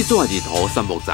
去蛇日头三木仔，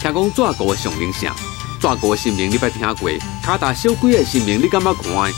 听讲蛇国的上名声，蛇国的姓名你捌听过？卡达小鬼的姓名你敢捌看？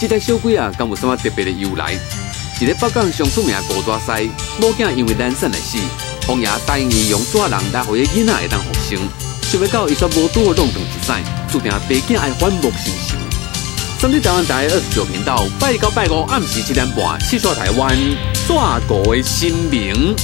这只小鬼啊，敢有什么特别的由来？一个北港上出名古蛇师，某囝因为难产的死，王爷答应伊用蛇人来互伊囡仔会当复生，想要到伊煞无拄弄断一世，注定白囝爱反目成仇。三立台湾台二十九频道，拜九拜五暗时七点半，四川台湾蛇国的姓名。